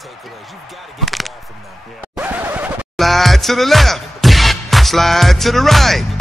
takeaways. You've got to get the ball from them. Slide to the left. Slide to the right.